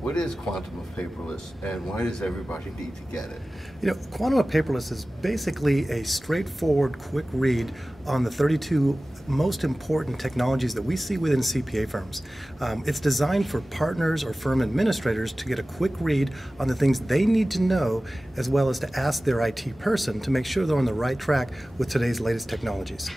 what is quantum of paperless and why does everybody need to get it? You know, quantum of paperless is basically a straightforward, quick read on the 32 most important technologies that we see within CPA firms. Um, it's designed for partners or firm administrators to get a quick read on the things they need to know, as well as to ask their IT person to make sure they're on the right track with today's latest technologies.